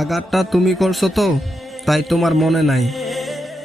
আঘাতটা তুমি করছ তো? তাই তোমার মনে নাই।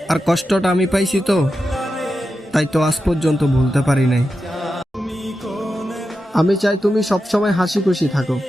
আর কষ্টটা আমি পাইছি তো? তাই তো আজ পর্যন্ত ভুলতে পারি নাই। আমি চাই তুমি সবসময় হাসি খুশি থাকো।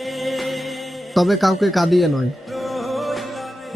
তবে কাউকে কাঁদিয়ে নয়।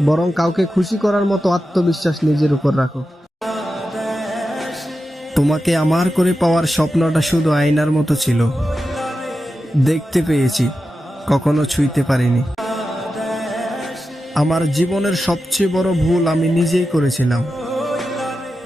বরং কাউকে খুশি করার মতো আত্মবিশ্বাস নিজের উপর রাখো। তোমাকে আমার করে পাওয়ার স্বপ্নটা শুধু আয়নার মতো ছিল। দেখতে পেয়েছি, কখনো ছুঁইতে পারিনি। আমার জীবনের সবচেয়ে বড় ভুল আমি নিজেই করেছিলাম।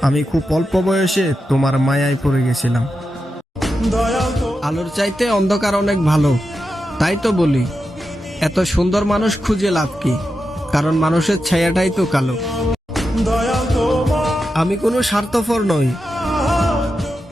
আমি খুব অল্প বয়সে তোমার মায়ায় পড়ে গেছিলাম। আলোর চাইতে অন্ধকার অনেক ভালো, তাই তো বলি। এত সুন্দর মানুষ খুঁজে লাভ কি? কারণ মানুষের ছায়াটাই তো কালো। আমি কোনো স্বার্থপর নই।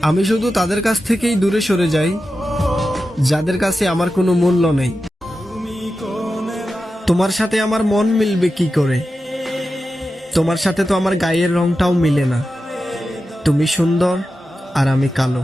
আমি শুধু তাদের কাছ থেকেই দূরে সরে যাই, যাদের কাছে আমার কোনো মূল্য নেই। তোমার সাথে আমার মন মিলবে কি করে? তোমার সাথে তো আমার গায়ের রংটাও মিলে না। তুমি সুন্দর আর আমি কালো।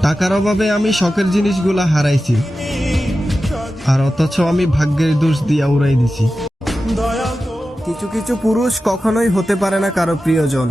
টাকার অভাবে আমি শখের জিনিসগুলা হারাইছি। আর অথচ আমি ভাগ্যের দোষ দিয়া উড়াই দিছি। কিছু কিছু পুরুষ কখনোই হতে পারে না কারও প্রিয়জন।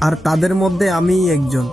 আর তাদের মধ্যে আমিই একজন।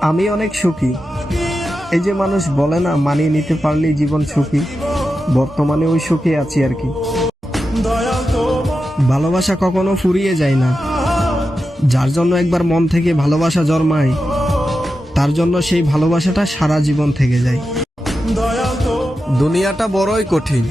আমি অনেক সুখী। এই যে মানুষ বলে না, মানিয়ে নিতে পারলেই জীবন সুখী। বর্তমানে ওই সুখে আছি আর কি। ভালোবাসা কখনো ফুরিয়ে যায় না। যার জন্য একবার মন থেকে ভালোবাসা জন্মায়, তার জন্য সেই ভালোবাসাটা সারা জীবন থেকে যায়। দুনিয়াটা বড়ই কঠিন,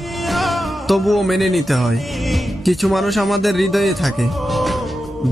তবুও মেনে নিতে হয়। কিছু মানুষ আমাদের হৃদয়ে থাকে,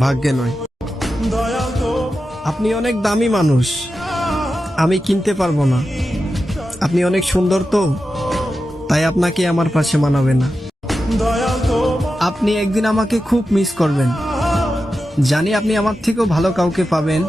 ভাগ্যে নয়। আপনি অনেক দামি মানুষ। আমি কিনতে পারব না। আপনি অনেক সুন্দর তো, তাই আপনাকে আমার পাশে মানাবে না। আপনি একদিন আমাকে খুব মিস করবেন। জানি আপনি আমার থেকেও ভালো কাউকে পাবেন,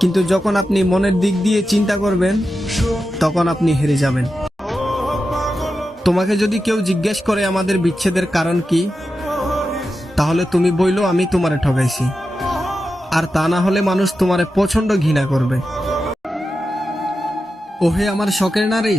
কিন্তু যখন আপনি মনের দিক দিয়ে চিন্তা করবেন, তখন আপনি হেরে যাবেন। তোমাকে যদি কেউ জিজ্ঞেস করে আমাদের বিচ্ছেদের কারণ কি, তাহলে তুমি বইলো, আমি তোমারে ঠকাইছি আর তা না হলে মানুষ তোমারে প্রচণ্ড ঘৃণা করবে। ওহে আমার শখের নারী,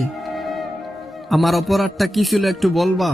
আমার অপরাধটা কি ছিল একটু বলবা?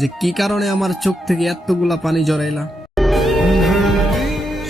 যে কি কারণে আমার চোখ থেকে এতগুলা পানি জড়াইলা?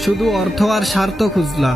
শুধু অর্থ আর স্বার্থ খুঁজলা,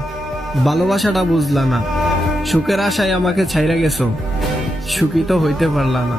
ভালোবাসাটা বুঝলা না। সুখের আশায় আমাকে ছাইরা গেছো, সুখী তো হইতে পারলা না।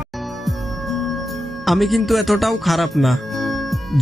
আমি কিন্তু এতটাও খারাপ না,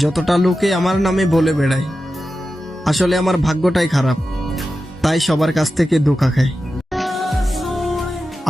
যতটা লোকে আমার নামে বলে বেড়ায়। আসলে আমার ভাগ্যটাই খারাপ, তাই সবার কাছ থেকে ধোকা খাই।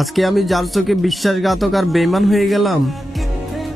আজকে আমি যার চোখে বিশ্বাসঘাতক আর বেমান হয়ে গেলাম,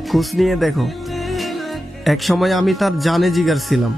খোঁজ নিয়ে দেখো। এক সময় আমি তার জানে জিগার ছিলাম।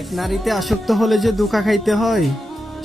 এক নারীতে আসক্ত হলে যে ধোকা খাইতে হয়,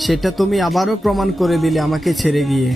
সেটা তুমি আবারও প্রমাণ করে দিলে আমাকে ছেড়ে গিয়ে।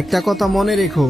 একটা কথা মনে রেখো,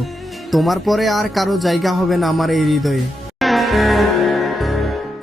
তোমার পরে আর কারও জায়গা হবে না আমার এই হৃদয়ে।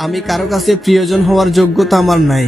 আমি কারও কাছে প্রিয়জন হওয়ার যোগ্যতা আমার নাই,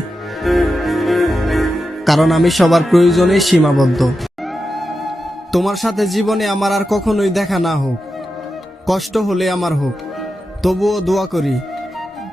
কারণ আমি সবার প্রয়োজনে সীমাবদ্ধ। তোমার সাথে জীবনে আমার আর কখনোই দেখা না হোক। কষ্ট হলে আমার হোক। তবুও দোয়া করি,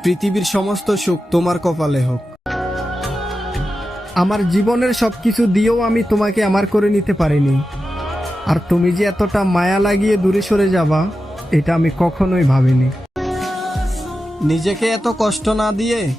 পৃথিবীর সমস্ত সুখ তোমার কপালে হোক। আমার জীবনের সব কিছু দিয়েও আমি তোমাকে আমার করে নিতে পারিনি। আর তুমি যে এতটা মায়া লাগিয়ে দূরে সরে যাবা, এটা আমি কখনোই ভাবিনি। নিজেকে এত কষ্ট না দিয়ে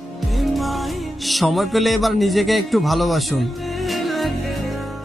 সময় পেলে এবার নিজেকে একটু ভালোবাসুন।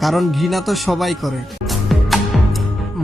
কারণ ঘৃণা তো সবাই করে।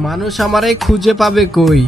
মানুষ আমারে খুঁজে পাবে কই?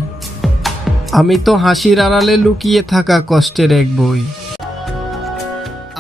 আমি তো হাসির আড়ালে লুকিয়ে থাকা কষ্টের এক বই।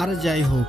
আর যাই হোক,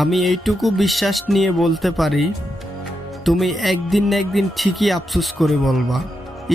আমি এইটুকু বিশ্বাস নিয়ে বলতে পারি, তুমি একদিন না একদিন ঠিকই আফসোস করে বলবা।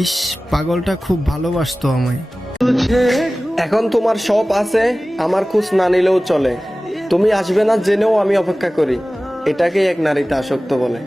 ইস, পাগলটা খুব ভালোবাসতো আমায়। এখন তোমার সব আছে, আমার খোঁজ না নিলেও চলে। তুমি আসবে না জেনেও আমি অপেক্ষা করি। এটাকেই এক নারীতে আসক্ত বলে।